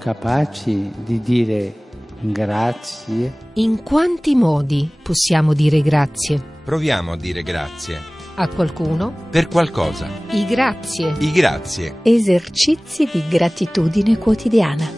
Capaci di dire grazie? In quanti modi possiamo dire grazie? Proviamo a dire grazie. A qualcuno? Per qualcosa. I grazie. I grazie. Esercizi di gratitudine quotidiana.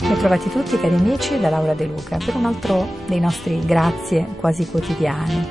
Bentrovati tutti cari amici da Laura De Luca per un altro dei nostri grazie quasi quotidiani,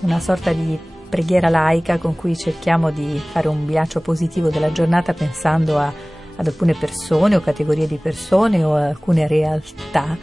una sorta di preghiera laica con cui cerchiamo di fare un bilancio positivo della giornata pensando a, ad alcune persone o categorie di persone o alcune realtà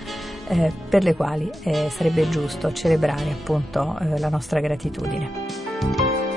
eh, per le quali eh, sarebbe giusto celebrare appunto eh, la nostra gratitudine.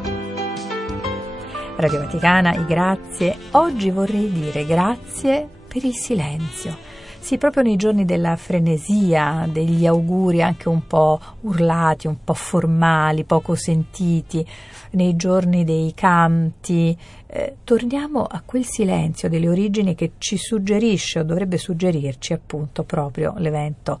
Radio Vaticana, i grazie. Oggi vorrei dire grazie per il silenzio. Sì, proprio nei giorni della frenesia, degli auguri anche un po' urlati, un po' formali, poco sentiti, nei giorni dei canti, eh, torniamo a quel silenzio delle origini che ci suggerisce o dovrebbe suggerirci appunto proprio l'evento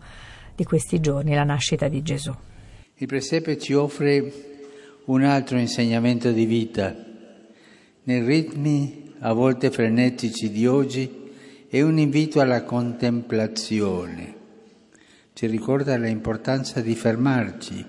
di questi giorni, la nascita di Gesù. Il presepe ci offre un altro insegnamento di vita nei ritmi a volte frenetici di oggi è un invito alla contemplazione. Ci ricorda l'importanza di fermarci,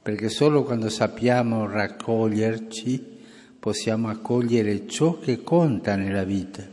perché solo quando sappiamo raccoglierci possiamo accogliere ciò che conta nella vita.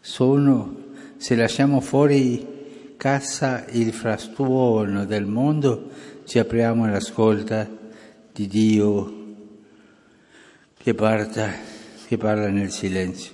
Solo se lasciamo fuori casa il frastuono del mondo ci apriamo all'ascolta di Dio che, parta, che parla nel silenzio.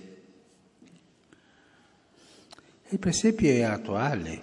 Il presepio è attuale,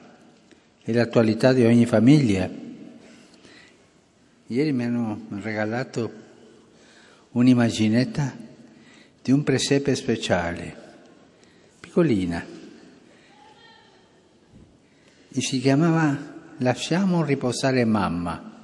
è l'attualità di ogni famiglia. Ieri mi hanno regalato un'immaginetta di un presepe speciale, piccolina, e si chiamava Lasciamo riposare mamma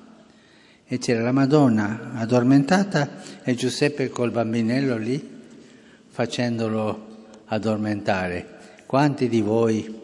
e c'era la Madonna addormentata e Giuseppe col bambinello lì facendolo addormentare. Quanti di voi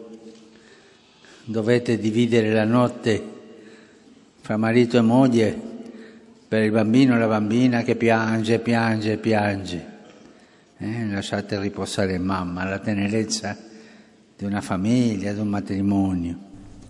dovete dividere la notte fra marito e moglie per il bambino e la bambina che piange, piange, piange? Eh, lasciate riposare mamma, la tenerezza di una famiglia, di un matrimonio.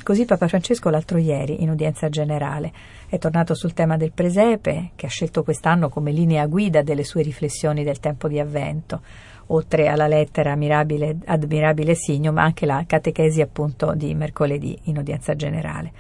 Così Papa Francesco l'altro ieri, in udienza generale, è tornato sul tema del presepe, che ha scelto quest'anno come linea guida delle sue riflessioni del tempo di avvento, oltre alla lettera Mirabile, Admirabile Signo, ma anche la catechesi appunto di mercoledì in udienza generale.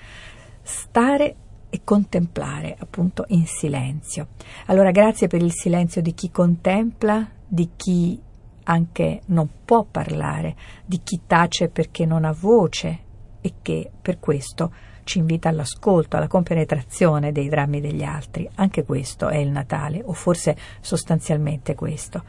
Stare e contemplare appunto in silenzio. Allora grazie per il silenzio di chi contempla, di chi anche non può parlare, di chi tace perché non ha voce e che per questo ci invita all'ascolto, alla compenetrazione dei drammi degli altri. Anche questo è il Natale, o forse sostanzialmente questo.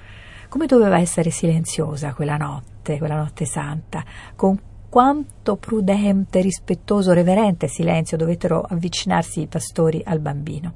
Come doveva essere silenziosa quella notte, quella notte santa, con quanto prudente, rispettoso, reverente silenzio dovettero avvicinarsi i pastori al bambino.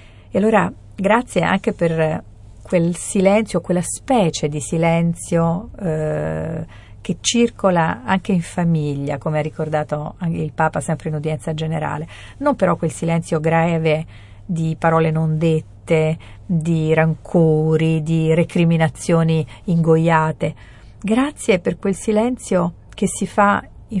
E allora grazie anche per quel silenzio, quella specie di silenzio eh, che circola anche in famiglia, come ha ricordato il Papa sempre in udienza generale, non però quel silenzio greve di parole non dette, di rancori, di recriminazioni ingoiate. Grazie per quel silenzio che si fa in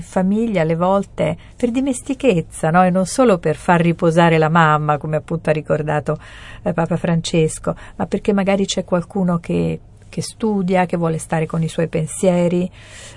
famiglia alle volte per dimestichezza, no? e non solo per far riposare la mamma, come appunto ha ricordato eh, Papa Francesco, ma perché magari c'è qualcuno che che studia, che vuole stare con i suoi pensieri,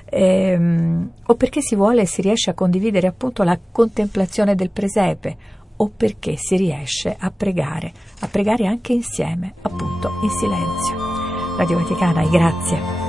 ehm, o perché si vuole e si riesce a condividere appunto la contemplazione del presepe, o perché si riesce a pregare, a pregare anche insieme, appunto in silenzio. Radio Vaticana, grazie.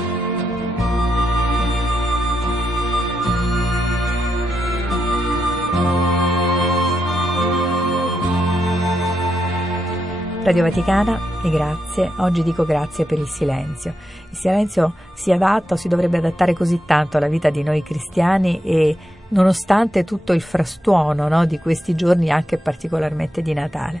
Radio Vaticana e grazie. Oggi dico grazie per il silenzio. Il silenzio si adatta o si dovrebbe adattare così tanto alla vita di noi cristiani e nonostante tutto il frastuono no, di questi giorni, anche particolarmente di Natale.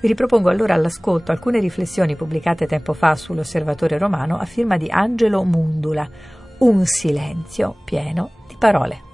Vi ripropongo allora all'ascolto alcune riflessioni pubblicate tempo fa sull'Osservatore Romano a firma di Angelo Mundula. Un silenzio pieno di parole.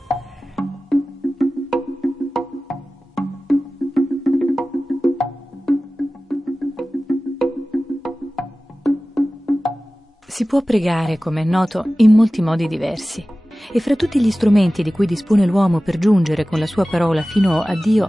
Si può pregare, come è noto, in molti modi diversi. E fra tutti gli strumenti di cui dispone l'uomo per giungere con la sua parola fino a Dio,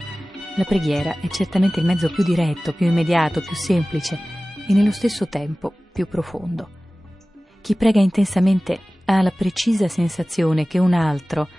la preghiera è certamente il mezzo più diretto, più immediato, più semplice e nello stesso tempo più profondo. Chi prega intensamente ha la precisa sensazione che un altro,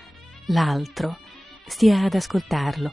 l'altro, stia ad ascoltarlo,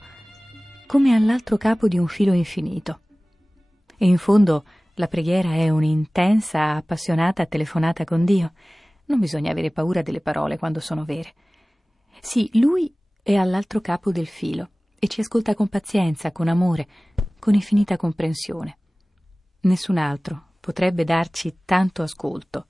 come all'altro capo di un filo infinito. E in fondo la preghiera è un'intensa, appassionata telefonata con Dio. Non bisogna avere paura delle parole quando sono vere. Sì, Lui è all'altro capo del filo e ci ascolta con pazienza, con amore, con infinita comprensione. Nessun altro potrebbe darci tanto ascolto.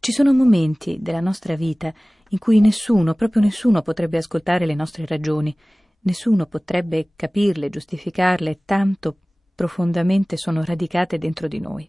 Ci sono momenti della nostra vita in cui nessuno, proprio nessuno, potrebbe ascoltare le nostre ragioni, nessuno potrebbe capirle, giustificarle, tanto profondamente sono radicate dentro di noi.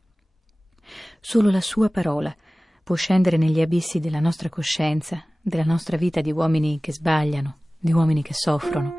Solo la sua parola può scendere negli abissi della nostra coscienza, della nostra vita di uomini che sbagliano, di uomini che soffrono.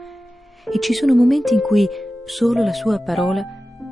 E ci sono momenti in cui solo la sua parola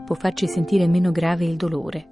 può farci sentire meno grave il dolore,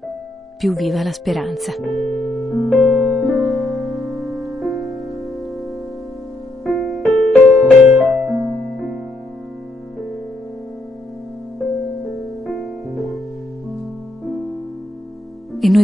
più viva la speranza.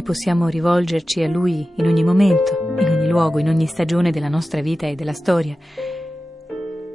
Possiamo rivolgerci a Lui in ogni momento, in ogni luogo, in ogni stagione della nostra vita e della storia.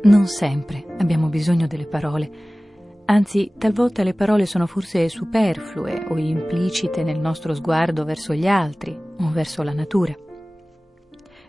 Non sempre abbiamo bisogno delle parole, anzi talvolta le parole sono forse superflue o implicite nel nostro sguardo verso gli altri o verso la natura.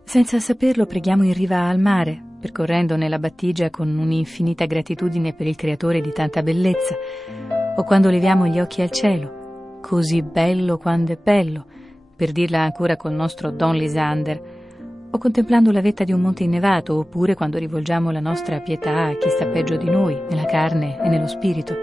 Senza saperlo preghiamo in riva al mare, percorrendo nella battigia con un'infinita gratitudine per il creatore di tanta bellezza, o quando leviamo gli occhi al cielo così bello quando è bello, per dirla ancora col nostro Don Lisander, o contemplando la vetta di un monte innevato, oppure quando rivolgiamo la nostra pietà a chi sta peggio di noi, nella carne e nello spirito.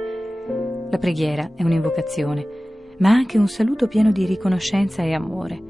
La preghiera è un'invocazione, ma anche un saluto pieno di riconoscenza e amore.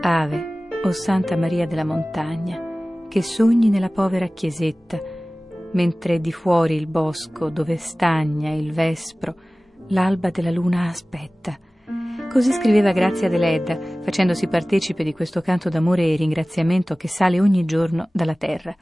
Ave, o Santa Maria della Montagna, che sogni nella povera chiesetta, mentre di fuori il bosco dove stagna il vespro, l'alba della luna aspetta. Così scriveva Grazia Deledda, facendosi partecipe di questo canto d'amore e ringraziamento che sale ogni giorno dalla terra.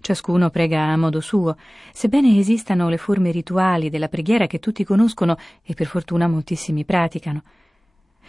Ciascuno prega a modo suo, sebbene esistano le forme rituali della preghiera che tutti conoscono e per fortuna moltissimi praticano.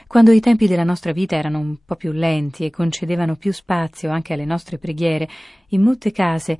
Quando i tempi della nostra vita erano un po' più lenti e concedevano più spazio anche alle nostre preghiere, in molte case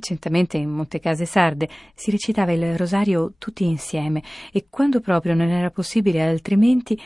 certamente in molte case sarde si recitava il rosario tutti insieme e quando proprio non era possibile altrimenti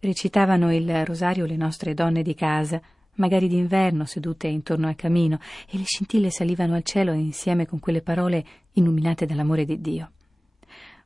recitavano il rosario le nostre donne di casa, magari d'inverno sedute intorno al camino, e le scintille salivano al cielo insieme con quelle parole illuminate dall'amore di Dio.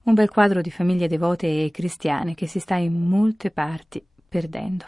Un bel quadro di famiglie devote e cristiane che si sta in molte parti perdendo.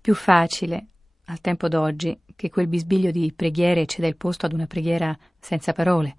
Più facile, al tempo d'oggi, che quel bisbiglio di preghiere ceda il posto ad una preghiera senza parole,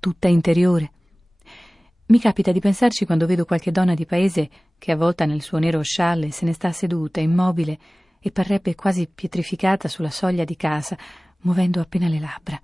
tutta interiore. Mi capita di pensarci quando vedo qualche donna di paese che avvolta nel suo nero scialle se ne sta seduta, immobile, e parrebbe quasi pietrificata sulla soglia di casa, muovendo appena le labbra.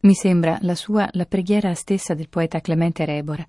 Mi sembra la sua la preghiera stessa del poeta Clemente Rebora.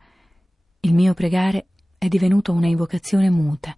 Il mio pregare è divenuto una invocazione muta,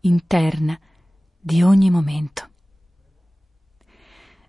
interna, di ogni momento.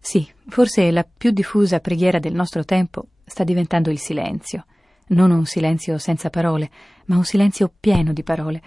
Sì, forse la più diffusa preghiera del nostro tempo sta diventando il silenzio. Non un silenzio senza parole, ma un silenzio pieno di parole.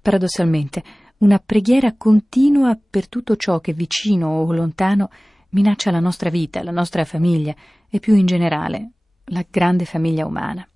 Paradossalmente, una preghiera continua per tutto ciò che vicino o lontano minaccia la nostra vita, la nostra famiglia e più in generale la grande famiglia umana.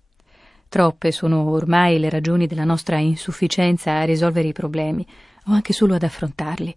Troppe sono ormai le ragioni della nostra insufficienza a risolvere i problemi o anche solo ad affrontarli.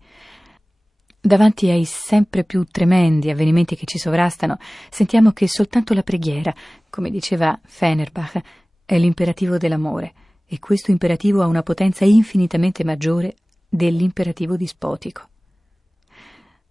Davanti ai sempre più tremendi avvenimenti che ci sovrastano, sentiamo che soltanto la preghiera, come diceva Fenerbach, è l'imperativo dell'amore e questo imperativo ha una potenza infinitamente maggiore dell'imperativo dispotico.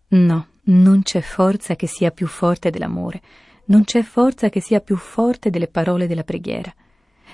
No, non c'è forza che sia più forte dell'amore, non c'è forza che sia più forte delle parole della preghiera.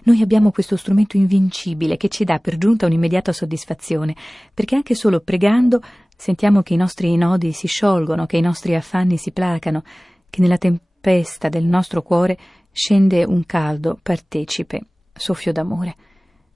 Noi abbiamo questo strumento invincibile che ci dà per giunta un'immediata soddisfazione, perché anche solo pregando sentiamo che i nostri nodi si sciolgono, che i nostri affanni si placano, che nella tempesta del nostro cuore scende un caldo, partecipe, soffio d'amore.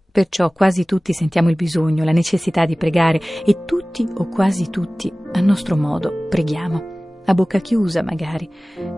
Perciò quasi tutti sentiamo il bisogno, la necessità di pregare e tutti o quasi tutti, a nostro modo, preghiamo. A bocca chiusa, magari,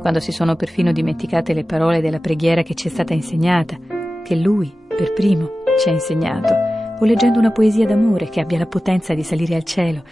quando si sono perfino dimenticate le parole della preghiera che ci è stata insegnata, che lui, per primo, ci ha insegnato, o leggendo una poesia d'amore che abbia la potenza di salire al cielo,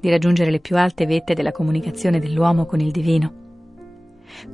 di raggiungere le più alte vette della comunicazione dell'uomo con il divino.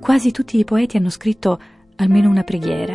Quasi tutti i poeti hanno scritto almeno una preghiera,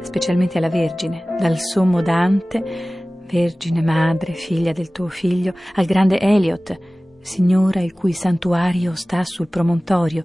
specialmente alla Vergine, dal sommo Dante, Vergine Madre, figlia del tuo figlio, al grande Eliot, Signora il cui santuario sta sul promontorio,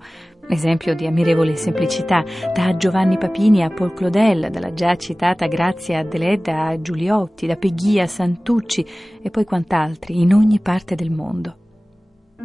esempio di ammirevole semplicità, da Giovanni Papini a Paul Claudel, dalla già citata Grazia Adeleda a Giuliotti, da Peggy a Santucci e poi quant'altri in ogni parte del mondo.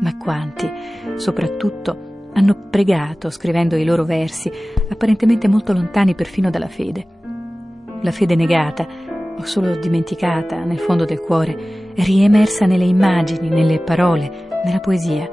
Ma quanti, soprattutto, hanno pregato scrivendo i loro versi, apparentemente molto lontani perfino dalla fede. La fede negata, o solo dimenticata nel fondo del cuore, è riemersa nelle immagini, nelle parole, nella poesia,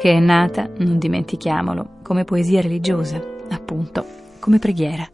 che è nata, non dimentichiamolo, come poesia religiosa, appunto, come preghiera.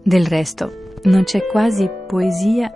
Del resto, non c'è quasi poesia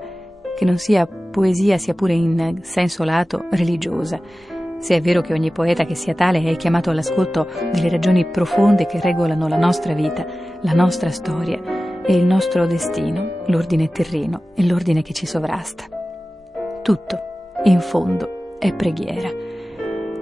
che non sia poesia, sia pure in senso lato, religiosa se è vero che ogni poeta che sia tale è chiamato all'ascolto delle ragioni profonde che regolano la nostra vita, la nostra storia e il nostro destino, l'ordine terreno e l'ordine che ci sovrasta. Tutto, in fondo, è preghiera.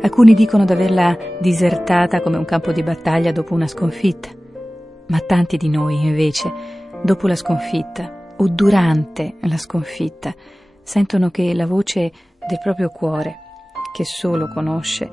Alcuni dicono d'averla disertata come un campo di battaglia dopo una sconfitta, ma tanti di noi, invece, dopo la sconfitta o durante la sconfitta, sentono che la voce del proprio cuore che solo conosce,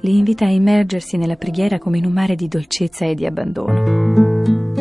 li invita a immergersi nella preghiera come in un mare di dolcezza e di abbandono.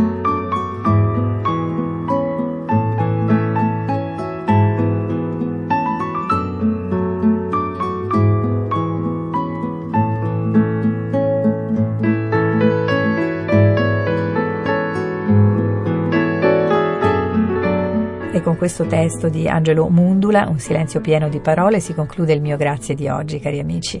Questo testo di Angelo Mundula, Un silenzio pieno di parole, si conclude il mio grazie di oggi, cari amici.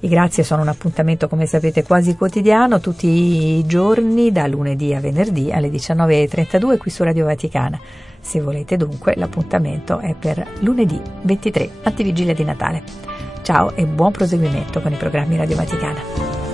I grazie sono un appuntamento, come sapete, quasi quotidiano, tutti i giorni, da lunedì a venerdì alle 19.32 qui su Radio Vaticana. Se volete dunque, l'appuntamento è per lunedì 23, antivigilia di Natale. Ciao e buon proseguimento con i programmi Radio Vaticana.